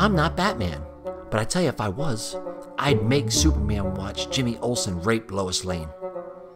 I'm not Batman. But I tell you, if I was, I'd make Superman watch Jimmy Olsen rape Lois Lane.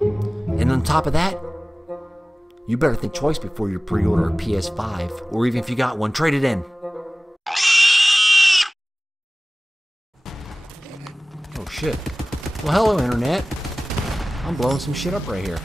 And on top of that, you better think twice before you pre order a PS5, or even if you got one, trade it in. Oh shit. Well, hello, Internet. I'm blowing some shit up right here.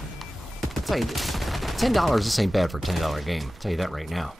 I'll tell you, $10, this ain't bad for a $10 game. I'll tell you that right now.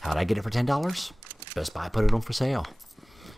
How'd I get it for $10? Best Buy put it on for sale.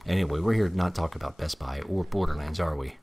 Anyway, we're here to not talk about Best Buy or Borderlands, are we?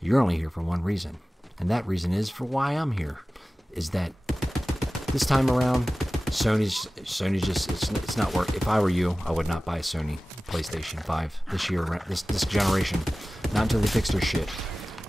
You're only here for one reason. And that reason is for why I'm here. Is that this time around, Sony's Sony's just it's, it's not work. If I were you, I would not buy a Sony PlayStation 5 this year, this this generation. Not until they fix their shit.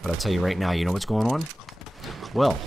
But I'll tell you right now, you know what's going on? Well,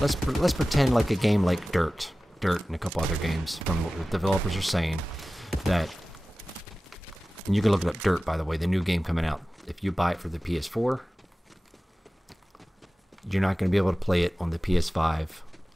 let's let's pretend like a game like Dirt, Dirt, and a couple other games from what the developers are saying that. And you can look it up, Dirt, by the way, the new game coming out. If you buy it for the PS4, you're not going to be able to play it on the PS5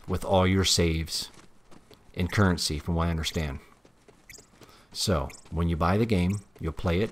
with all your saves in currency, from what I understand. So, when you buy the game, you'll play it.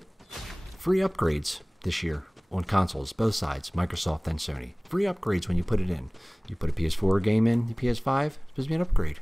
Free upgrades this year on consoles, both sides, Microsoft and Sony. Free upgrades when you put it in. You put a PS4 game in, the PS5, it's supposed to be an upgrade.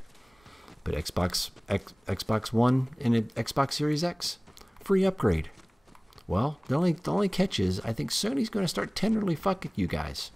But Xbox X, Xbox One and an Xbox Series X, free upgrade. Well, the only the only catch is I think Sony's going to start tenderly fucking you guys,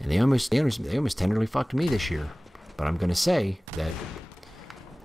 and they almost they almost they almost tenderly fucked me this year. But I'm going to say that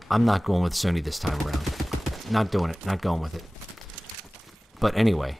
I'm not going with Sony this time around. Not doing it. Not going with it. But anyway,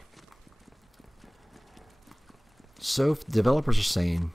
so developers are saying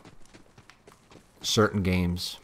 certain games,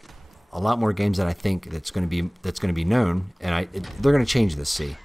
a lot more games that I think that's going to be that's going to be known, and I it, they're going to change this. See,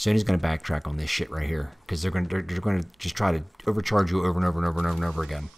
Sony's going to backtrack on this shit right here because they're going to they're, they're going to just try to overcharge you over and over and over and over and over again.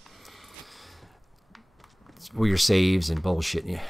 With your saves and bullshit. Yeah,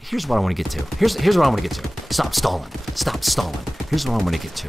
here's what I want to get to. Here's here's what I want to get to. Stop stalling. Stop stalling. Here's what I want to get to.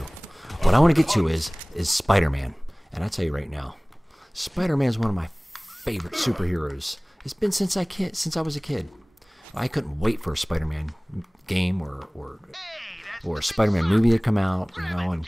What I want to get to is is Spider-Man, and I tell you right now, Spider-Man is one of my favorite superheroes. It's been since I kid since I was a kid. I couldn't wait for a Spider-Man game or or or Spider-Man movie to come out, you know, and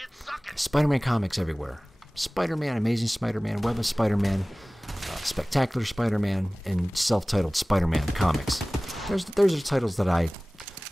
Spider-Man comics everywhere. Spider-Man, Amazing Spider-Man, Web of Spider-Man, uh, Spectacular Spider-Man, and self-titled Spider-Man comics. There's those are titles that I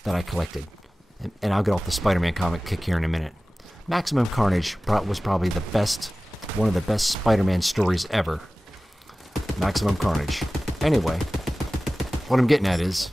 that I collected, and, and I'll get off the Spider-Man comic kick here in a minute. Maximum Carnage was probably the best, one of the best Spider-Man stories ever. Maximum Carnage. Anyway, what I'm getting at is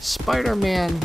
Spider-Man,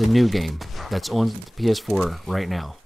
the new game that's on the PS4 right now.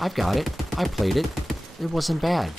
I've got it. I played it. It wasn't bad.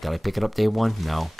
Did I pick it up day one? No.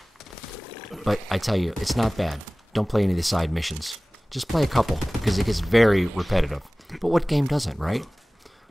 But I tell you, it's not bad. Don't play any of the side missions. Just play a couple, because it gets very repetitive. But what game doesn't, right?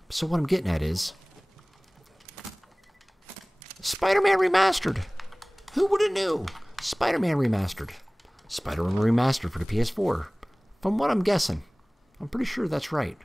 So what I'm getting at is... Spider-Man Remastered! Who would have knew? Spider-Man Remastered. Spider-Man Remastered for the PS4. From what I'm guessing. I'm pretty sure that's right.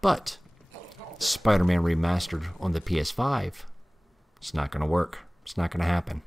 But Spider-Man Remastered on the PS5, it's not going to work. It's not going to happen.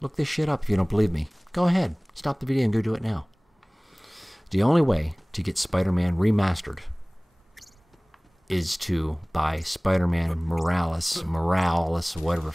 Look this shit up if you don't believe me. Go ahead. Stop the video and go do it now. The only way to get Spider-Man Remastered is to buy Spider-Man Morales, Morales, whatever,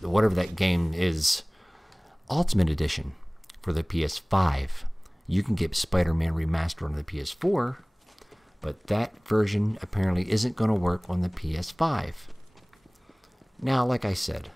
whatever that game is, Ultimate Edition for the PS5. You can get Spider-Man Remastered on the PS4, but that version apparently isn't going to work on the PS5. Now, like I said,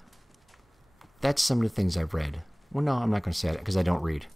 that's some of the things I've read. Well, no, I'm not going to say that because I don't read.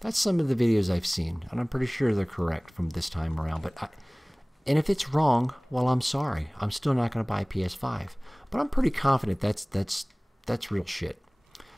That's some of the videos I've seen, and I'm pretty sure they're correct from this time around. But I, and if it's wrong, well, I'm sorry. I'm still not going to buy a PS5. But I'm pretty confident that's that's that's real shit.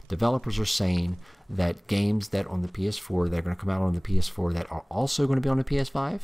Developers are saying that games that on the PS4 that are going to come out on the PS4 that are also going to be on the PS5,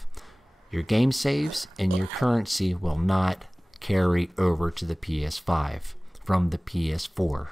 your game saves and your currency will not carry over to the PS5 from the PS4.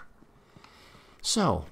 So,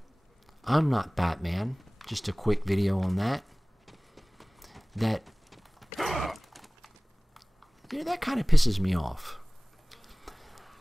I'm not Batman. Just a quick video on that. That yeah, that kind of pisses me off.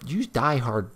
You die hard.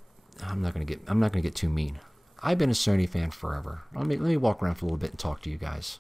I'm not gonna get. I'm not gonna get too mean. I've been a Sony fan forever. Let me let me walk around for a little bit and talk to you guys.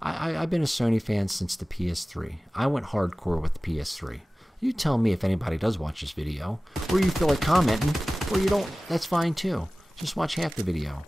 I, I have been a Sony fan since the PS3. I went hardcore with the PS3. You tell me if anybody does watch this video, or you feel like commenting, or you don't, that's fine too. Just watch half the video.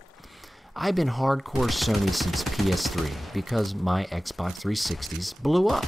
I've been hardcore Sony since PS3 because my Xbox 360s blew up.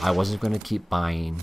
I wasn't going to keep buying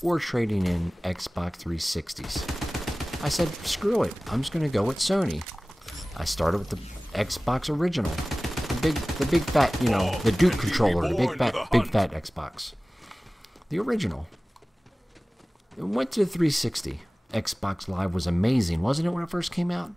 or trading in Xbox 360s. I said, screw it, I'm just going to go with Sony. I started with the Xbox original, the big, the big fat, you know, the Duke controller, the big fat, big fat Xbox, the original. It went to the 360. Xbox Live was amazing, wasn't it, when it first came out?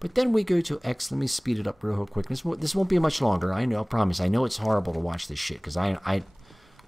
But then we go to X. Let me speed it up real quick. This won't, this won't be much longer. I know. I promise. I know it's horrible to watch this shit because I, I,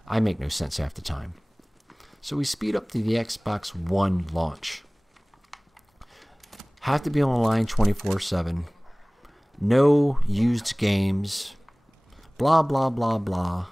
I make no sense half the time. So we speed up to the Xbox One launch. Have to be online 24/7. No used games. Blah blah blah blah.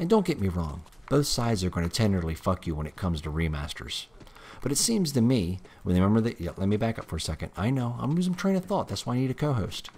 And don't get me wrong. Both sides are going to tenderly fuck you when it comes to remasters. But it seems to me, when they remember that, yeah, let me back up for a second. I know, I'm losing train of thought. That's why I need a co-host.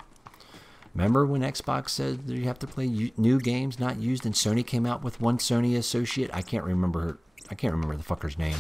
Remember when Xbox said that you have to play new games not used, and Sony came out with one Sony associate? I can't remember. Her, I can't remember the fucker's name.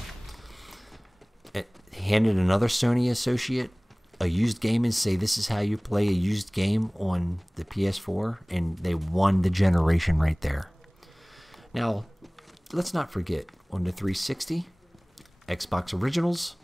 It handed another Sony associate a used game and say this is how you play a used game on the PS4, and they won the generation right there. Now, let's not forget on the 360, Xbox Originals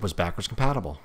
was backwards compatible.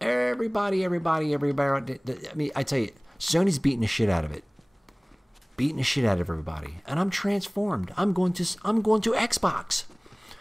Everybody, everybody, everybody. I mean, I tell you, Sony's beating the shit out of it. Beating the shit out of everybody. And I'm transformed. I'm going to I'm going to Xbox.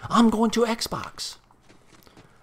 I'm going to Xbox.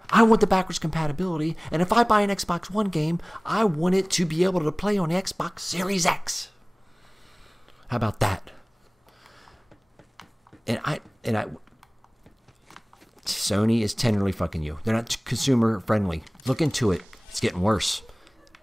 I want the backwards compatibility, and if I buy an Xbox One game, I want it to be able to play on the Xbox Series X. How about that? And I and I Sony is tenderly fucking you. They're not consumer friendly. Look into it. It's getting worse.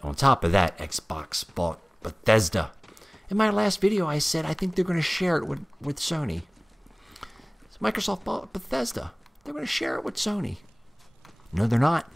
On top of that, Xbox bought Bethesda. In my last video, I said I think they're going to share it with, with Sony. Microsoft bought Bethesda. They're going to share it with Sony. No, they're not.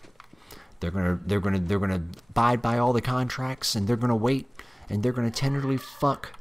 They're gonna they're gonna they're gonna abide by all the contracts and they're gonna wait and they're gonna tenderly fuck.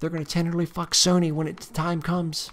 They're gonna tenderly fuck Sony when it time comes.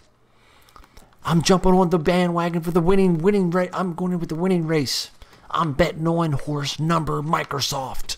I'm jumping on the bandwagon for the winning winning race. I'm going in with the winning race. I'm betting on horse number Microsoft.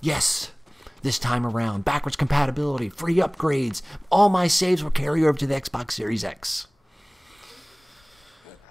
Yes, this time around, backwards compatibility, free upgrades. All my saves will carry over to the Xbox Series X.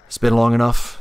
It's been long enough.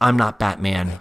I'm not Batman.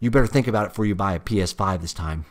You better think about it before you buy a PS5 this time.